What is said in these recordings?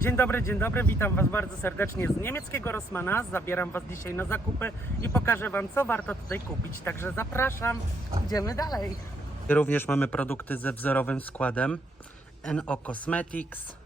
Dzień dobry, dzień dobry, witam Was bardzo serdecznie z niemieckiego Rossmana. Zabieram Was dzisiaj na zakupy i pokażę Wam, co warto tutaj kupić. Także zapraszam, idziemy dalej. Również mamy produkty ze wzorowym składem NO Cosmetics.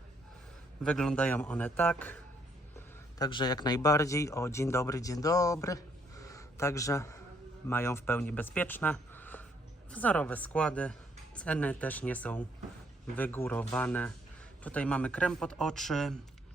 Wyglądają one tak. Także jak najbardziej. O, dzień dobry, dzień dobry. Także mają w pełni bezpieczne, wzorowe składy. Ceny też nie są wygórowane. Tutaj mamy krem pod oczy,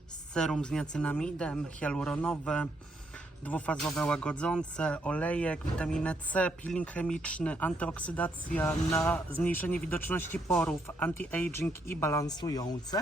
serum z niacinamidem, hialuronowe, dwufazowe łagodzące, olejek, witaminę C, peeling chemiczny, antyoksydacja na zmniejszenie widoczności porów, anti-aging i balansujące.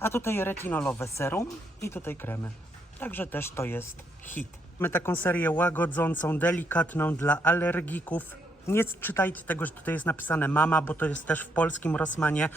A tutaj retinolowe serum i tutaj kremy. Także też to jest hit. Mamy taką serię łagodzącą, delikatną dla alergików. Nie czytajcie tego, że tutaj jest napisane mama, bo to jest też w polskim Rossmanie,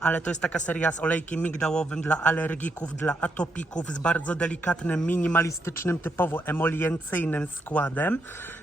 ale to jest taka seria z olejkiem migdałowym dla alergików, dla atopików, z bardzo delikatnym, minimalistycznym, typowo emoliencyjnym składem.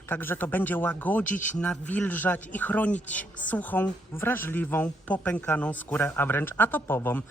Także to będzie łagodzić, nawilżać i chronić suchą, wrażliwą, popękaną skórę, a wręcz atopową.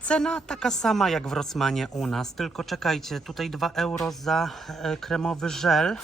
Cena taka sama jak w Rossmanie u nas, tylko czekajcie, tutaj 2 euro za e, kremowy żel.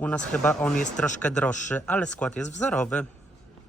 U nas chyba on jest troszkę droższy, ale skład jest wzorowy.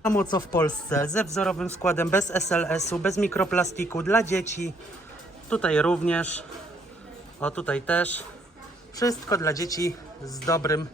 Samo co w Polsce, ze wzorowym składem, bez SLS-u, bez mikroplastiku, dla dzieci. Tutaj również, o tutaj też. Wszystko dla dzieci z dobrym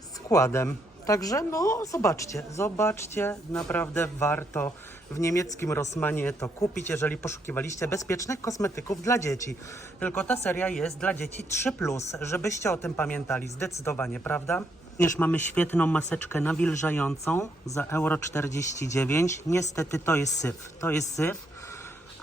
składem. Także no, zobaczcie, zobaczcie, naprawdę warto w niemieckim Rossmanie to kupić, jeżeli poszukiwaliście bezpiecznych kosmetyków dla dzieci. Tylko ta seria jest dla dzieci 3+, żebyście o tym pamiętali, zdecydowanie, prawda? Również mamy świetną maseczkę nawilżającą za euro 49. Niestety to jest syf, to jest syf,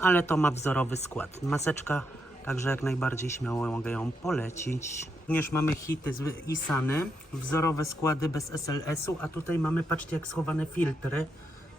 ale to ma wzorowy skład. Maseczka, także jak najbardziej śmiało mogę ją polecić. Również mamy hity z Isany, wzorowe składy bez SLS-u, a tutaj mamy, patrzcie jak schowane filtry.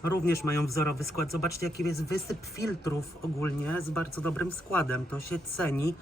Również mają wzorowy skład. Zobaczcie jaki jest wysyp filtrów ogólnie z bardzo dobrym składem. To się ceni.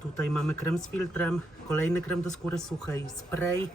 Tutaj mamy krem z filtrem, kolejny krem do skóry suchej, spray,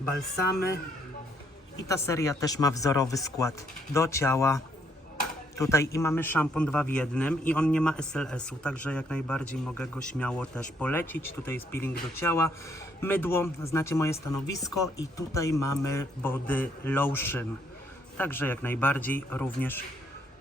balsamy. I ta seria też ma wzorowy skład do ciała. Tutaj i mamy szampon dwa w jednym i on nie ma SLS-u, także jak najbardziej mogę go śmiało też polecić. Tutaj jest peeling do ciała, mydło, znacie moje stanowisko i tutaj mamy body lotion. Także jak najbardziej również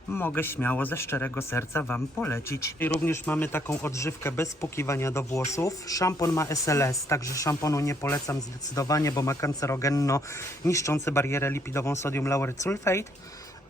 mogę śmiało ze szczerego serca Wam polecić. I również mamy taką odżywkę bez pukiwania do włosów. Szampon ma SLS, także szamponu nie polecam zdecydowanie, bo ma kancerogenno niszczący barierę lipidową sodium lauryl sulfate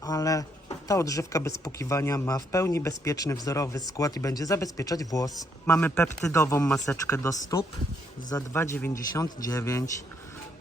ale ta odżywka bez pukiwania ma w pełni bezpieczny wzorowy skład i będzie zabezpieczać włos. Mamy peptydową maseczkę do stóp za 2,99.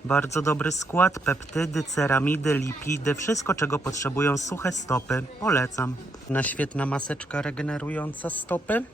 Bardzo dobry skład, peptydy, ceramidy, lipidy, wszystko czego potrzebują suche stopy. Polecam. Na świetna maseczka regenerująca stopy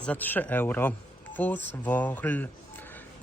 za 3 euro. Fus.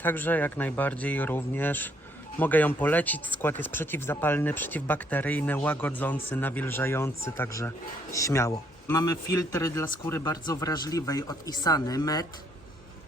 Także jak najbardziej również mogę ją polecić. Skład jest przeciwzapalny, przeciwbakteryjny, łagodzący, nawilżający, także śmiało. Mamy filtry dla skóry bardzo wrażliwej od Isany Med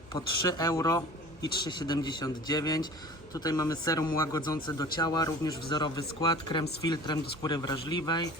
po 3 euro i 3,79. Tutaj mamy serum łagodzące do ciała, również wzorowy skład, krem z filtrem do skóry wrażliwej.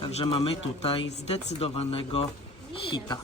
Także mamy tutaj zdecydowanego hita.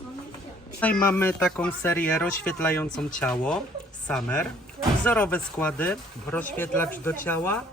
Tutaj mamy taką serię rozświetlającą ciało, Summer. Wzorowe składy, rozświetlacz do ciała,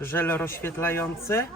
żel rozświetlający,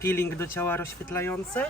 peeling do ciała rozświetlający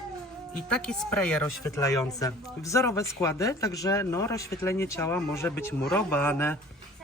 i takie spraye rozświetlające. Wzorowe składy, także no rozświetlenie ciała może być murowane.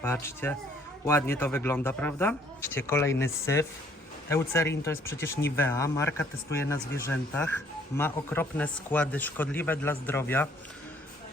Patrzcie, ładnie to wygląda, prawda? Patrzcie, kolejny syf. Eucerin to jest przecież Nivea, marka testuje na zwierzętach, ma okropne składy szkodliwe dla zdrowia.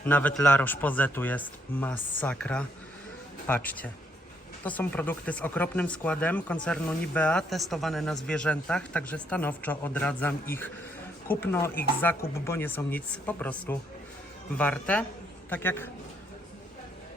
Nawet La Roche-Posay tu jest masakra. Patrzcie. To są produkty z okropnym składem koncernu Nivea, testowane na zwierzętach, także stanowczo odradzam ich kupno, ich zakup, bo nie są nic po prostu warte. Tak jak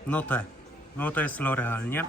no te. No to jest L'Oreal, nie?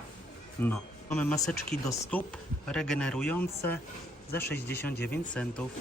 No. Mamy maseczki do stóp regenerujące za 69 centów.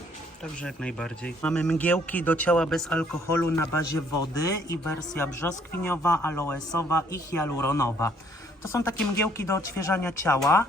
Także jak najbardziej. Mamy mgiełki do ciała bez alkoholu na bazie wody i wersja brzoskwiniowa, aloesowa i hialuronowa. To są takie mgiełki do odświeżania ciała.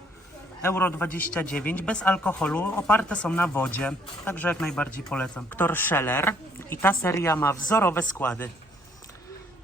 Euro 29 bez alkoholu, oparte są na wodzie. Także jak najbardziej polecam. Dr Scheller i ta seria ma wzorowe składy.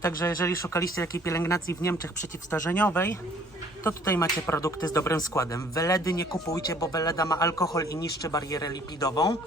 Także jeżeli szukaliście jakiej pielęgnacji w Niemczech przeciwstarzeniowej, to tutaj macie produkty z dobrym składem. Weledy nie kupujcie, bo Weleda ma alkohol i niszczy barierę lipidową,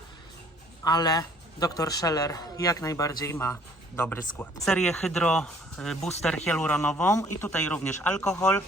ale dr Scheller jak najbardziej ma dobry skład. Serię Hydro y, Booster hialuronową i tutaj również alkohol.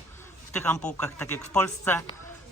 W tych ampułkach tak jak w Polsce.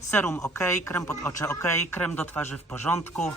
Serum ok, krem pod oczy ok, krem do twarzy w porządku.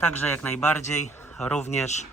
Także jak najbardziej również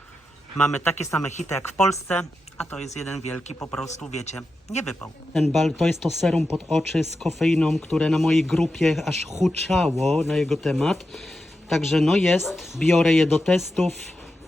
mamy takie same hity jak w Polsce, a to jest jeden wielki po prostu, wiecie, nie wypał. Ten bal to jest to serum pod oczy z kofeiną, które na mojej grupie aż huczało na jego temat. Także no jest, biorę je do testów,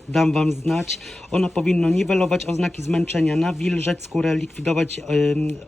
dam wam znać. Ono powinno niwelować oznaki zmęczenia, nawilżeć skórę, likwidować ym,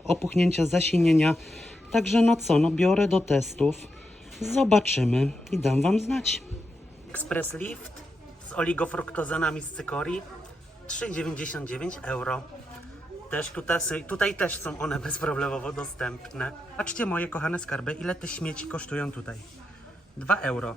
opuchnięcia, zasinienia. Także no co, no biorę do testów, zobaczymy i dam wam znać. Express Lift z oligofruktozanami z cykorii 3,99 euro. Też tutaj, tutaj też są one bezproblemowo dostępne. Patrzcie moje kochane skarby, ile te śmieci kosztują tutaj. 2 euro.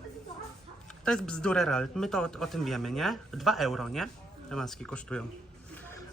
To jest bzdura real. My to o, o tym wiemy, nie? 2 euro, nie? Te maski kosztują.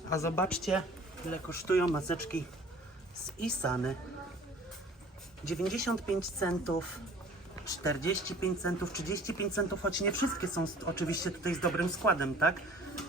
A zobaczcie, ile kosztują maseczki z Isany. 95 centów, 45 centów, 35 centów, choć nie wszystkie są oczywiście tutaj z dobrym składem, tak?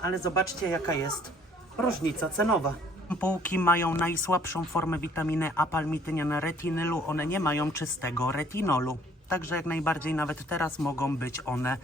Ale zobaczcie jaka jest różnica cenowa. Półki mają najsłabszą formę witaminy A palmityniana retinylu, one nie mają czystego retinolu. Także jak najbardziej nawet teraz mogą być one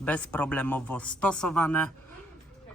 bezproblemowo stosowane.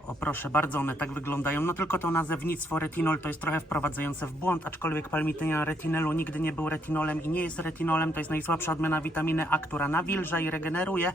O proszę bardzo, one tak wyglądają. No tylko to nazewnictwo retinol to jest trochę wprowadzające w błąd, aczkolwiek palmitynia retinolu nigdy nie był retinolem i nie jest retinolem. To jest najsłabsza odmiana witaminy A, która nawilża i regeneruje.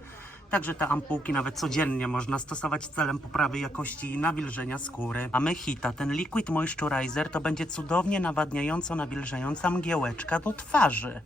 Także te ampułki nawet codziennie można stosować celem poprawy jakości i nawilżenia skóry. Mamy hita, ten Liquid Moisturizer to będzie cudownie nawadniająco nawilżająca mgiełeczka do twarzy.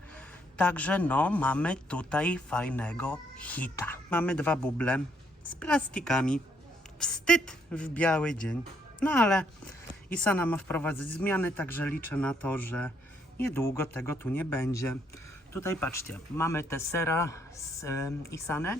Także no, mamy tutaj fajnego hita. Mamy dwa buble z plastikami. Wstyd w biały dzień. No ale Isana ma wprowadzać zmiany, także liczę na to, że niedługo tego tu nie będzie. Tutaj patrzcie, mamy te sera z em, Isany.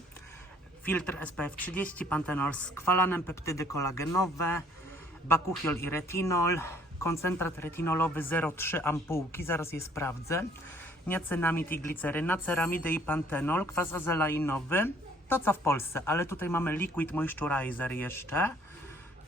Filtr SPF 30, pantenol z kwalanem, peptydy kolagenowe, bakuchiol i retinol, koncentrat retinolowy 0,3 ampułki, zaraz je sprawdzę, niacenamid i gliceryna, ceramidy i pantenol, kwas azelainowy, to co w Polsce, ale tutaj mamy liquid moisturizer jeszcze,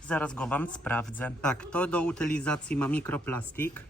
zaraz go Wam sprawdzę. Tak, to do utylizacji ma mikroplastik,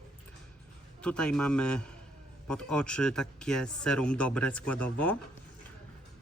tutaj mamy pod oczy takie serum dobre składowo,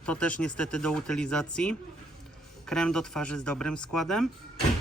to też niestety do utylizacji. Krem do twarzy z dobrym składem.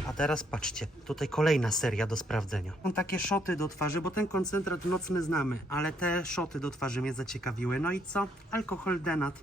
A teraz patrzcie, tutaj kolejna seria do sprawdzenia. Są takie szoty do twarzy, bo ten koncentrat nocny znamy, ale te szoty do twarzy mnie zaciekawiły. No i co? Alkohol denat.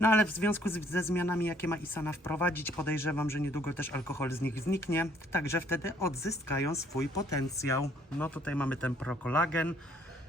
No ale w związku z, ze zmianami, jakie ma Isana wprowadzić, podejrzewam, że niedługo też alkohol z nich zniknie, także wtedy odzyskają swój potencjał. No tutaj mamy ten prokolagen,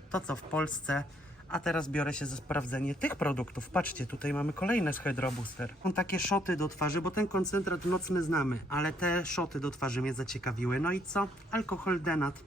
to co w Polsce. A teraz biorę się za sprawdzenie tych produktów. Patrzcie, tutaj mamy kolejne z Hydro Booster. Są takie szoty do twarzy, bo ten koncentrat nocny znamy, ale te szoty do twarzy mnie zaciekawiły. No i co? Alkohol denat.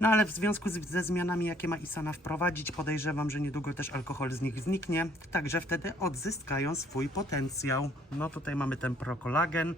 No ale w związku z, ze zmianami, jakie ma Isana wprowadzić, podejrzewam, że niedługo też alkohol z nich zniknie, także wtedy odzyskają swój potencjał. No tutaj mamy ten prokolagen,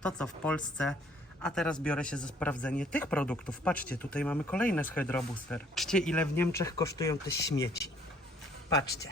to co w Polsce. A teraz biorę się za sprawdzenie tych produktów. Patrzcie, tutaj mamy kolejne z Hydro Booster. Patrzcie, ile w Niemczech kosztują te śmieci. Patrzcie.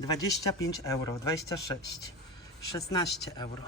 25 euro, 26, 16 euro,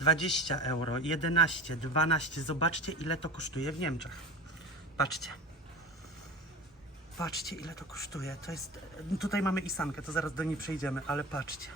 20 euro, 11, 12. Zobaczcie, ile to kosztuje w Niemczech. Patrzcie. Patrzcie, ile to kosztuje. To jest. Tutaj mamy isankę, to zaraz do niej przejdziemy, ale patrzcie.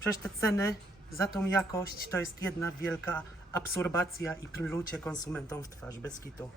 Przecież te ceny za tą jakość to jest jedna wielka absorbacja i plucie konsumentom w twarz, bez kitu.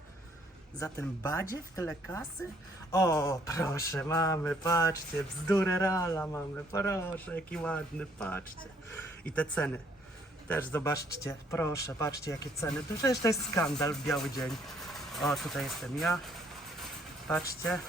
Za ten badziew tyle kasy? O, proszę, mamy, patrzcie, bzdurę rala mamy, proszę, jaki ładny, patrzcie. I te ceny. Też zobaczcie, proszę, patrzcie jakie ceny. To przecież to jest skandal w biały dzień. O, tutaj jestem ja. Patrzcie.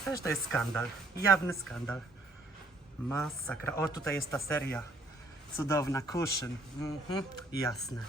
Przecież to jest skandal. Jawny skandal. Masakra. O, tutaj jest ta seria. Cudowna, kuszyn. Mhm, jasne.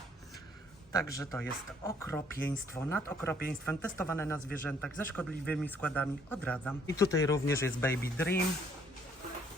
Także to jest okropieństwo nad okropieństwem testowane na zwierzętach ze szkodliwymi składami. Odradzam. I tutaj również jest Baby Dream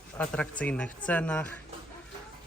w atrakcyjnych cenach.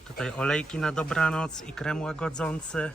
Tutaj olejki na dobranoc i krem łagodzący.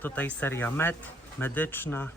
Tutaj seria Med medyczna.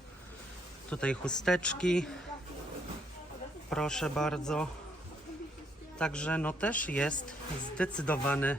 Tutaj chusteczki. Proszę bardzo. Także no też jest zdecydowany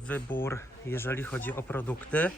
wybór, jeżeli chodzi o produkty.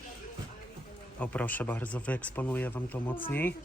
O proszę bardzo, wyeksponuję Wam to mocniej.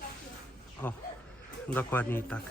O, dokładniej tak.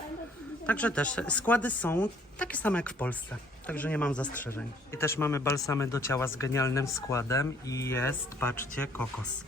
Także też składy są takie same jak w Polsce, także nie mam zastrzeżeń. I też mamy balsamy do ciała z genialnym składem i jest, patrzcie, kokos.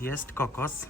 Jest kokos.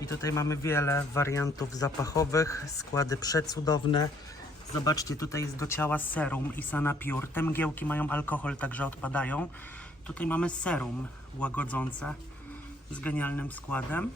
I tutaj mamy wiele wariantów zapachowych, składy przecudowne. Zobaczcie, tutaj jest do ciała serum i Sanapure. Te mgiełki mają alkohol, także odpadają. Tutaj mamy serum łagodzące z genialnym składem.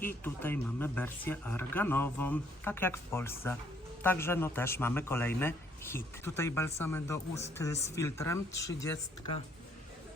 I tutaj mamy wersję arganową, tak jak w Polsce. Także no też mamy kolejny hit. Tutaj balsamy do ust z filtrem 30,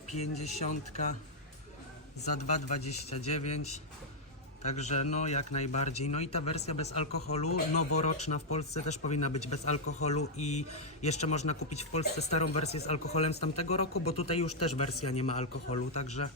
50 za 2,29. Także no jak najbardziej. No i ta wersja bez alkoholu, noworoczna w Polsce też powinna być bez alkoholu i jeszcze można kupić w Polsce starą wersję z alkoholem z tamtego roku, bo tutaj już też wersja nie ma alkoholu, także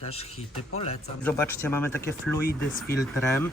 też hity polecam. Zobaczcie, mamy takie fluidy z filtrem,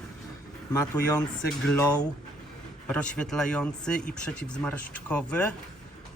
matujący, glow, rozświetlający i przeciwzmarszczkowy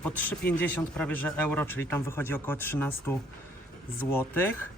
po 3,50 prawie że euro, czyli tam wychodzi około 13 złotych.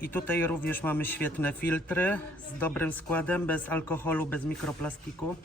I tutaj również mamy świetne filtry z dobrym składem, bez alkoholu, bez mikroplastiku.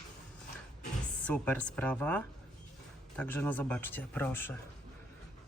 Super sprawa. Także no zobaczcie, proszę.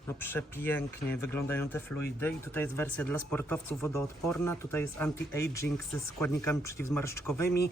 No przepięknie wyglądają te fluidy i tutaj jest wersja dla sportowców wodoodporna, tutaj jest anti-aging ze składnikami przeciwzmarszczkowymi,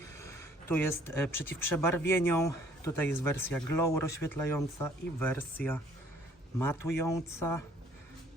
tu jest e, przeciw przebarwieniom, tutaj jest wersja glow rozświetlająca i wersja matująca.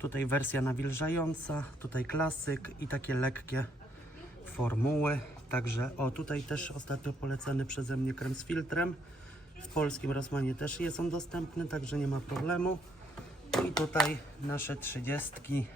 Tutaj wersja nawilżająca, tutaj klasyk i takie lekkie formuły. Także o tutaj też ostatnio polecany przeze mnie krem z filtrem. W polskim Rosmanie też jest on dostępny, także nie ma problemu. I tutaj nasze trzydziestki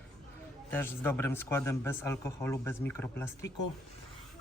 też z dobrym składem, bez alkoholu, bez mikroplastiku.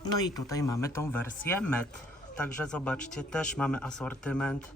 No i tutaj mamy tą wersję MET. Także zobaczcie, też mamy asortyment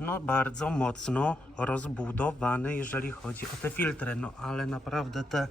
no bardzo mocno rozbudowany, jeżeli chodzi o te filtry. No ale naprawdę te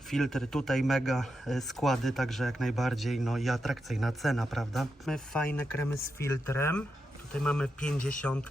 filtry tutaj mega e, składy, także jak najbardziej no i atrakcyjna cena, prawda? Mamy fajne kremy z filtrem. Tutaj mamy 50,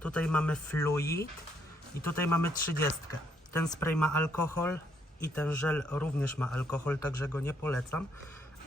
tutaj mamy fluid i tutaj mamy 30. Ten spray ma alkohol i ten żel również ma alkohol, także go nie polecam.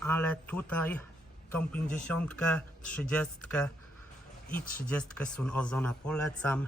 Ale tutaj tą 50, 30 i 30 Sun Ozona polecam.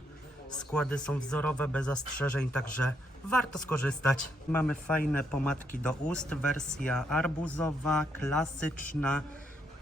Składy są wzorowe, bez zastrzeżeń, także warto skorzystać. Mamy fajne pomadki do ust, wersja arbuzowa, klasyczna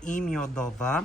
i miodowa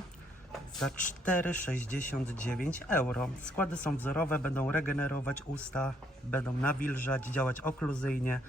za 4,69 euro. Składy są wzorowe, będą regenerować usta, będą nawilżać, działać okluzyjnie.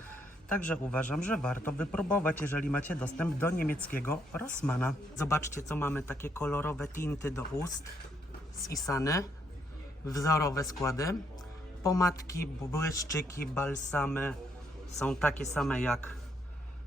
Także uważam, że warto wypróbować, jeżeli macie dostęp do niemieckiego Rossmana. Zobaczcie, co mamy takie kolorowe tinty do ust z Isany. Wzorowe składy. Pomadki, błyszczyki, balsamy są takie same jak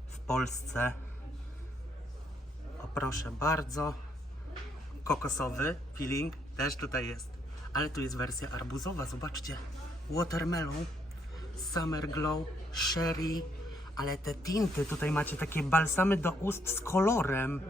w Polsce. O proszę bardzo. Kokosowy peeling też tutaj jest. Ale tu jest wersja arbuzowa, zobaczcie. Watermelon, Summer Glow, Sherry. Ale te tinty, tutaj macie takie balsamy do ust z kolorem.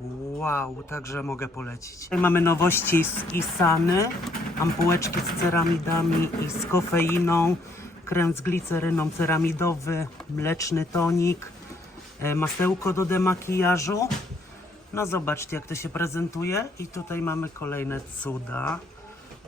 Wow, także mogę polecić. Tutaj mamy nowości z Isany, ampułeczki z ceramidami i z kofeiną, krem z gliceryną ceramidowy, mleczny tonik, e, masełko do demakijażu. No zobaczcie jak to się prezentuje i tutaj mamy kolejne cuda.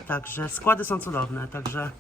Także składy są cudowne, także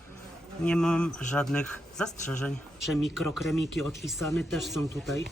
nie mam żadnych zastrzeżeń. Czy mikrokremiki od Isany też są tutaj.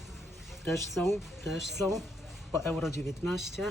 Też są, też są po euro 19.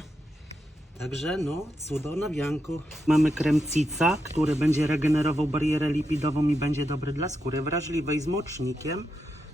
Także no, cudo na bianku. Mamy krem Cica, który będzie regenerował barierę lipidową i będzie dobry dla skóry wrażliwej z mocznikiem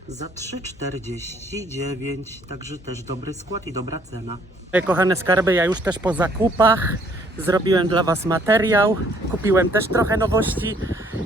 za 3,49. Także też dobry skład i dobra cena. Kochane skarby, ja już też po zakupach zrobiłem dla Was materiał. Kupiłem też trochę nowości.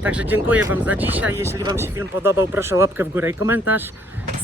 Także dziękuję Wam za dzisiaj. Jeśli Wam się film podobał, proszę łapkę w górę i komentarz.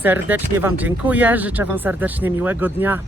Serdecznie Wam dziękuję. Życzę Wam serdecznie miłego dnia.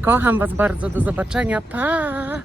Kocham Was bardzo. Do zobaczenia. Pa!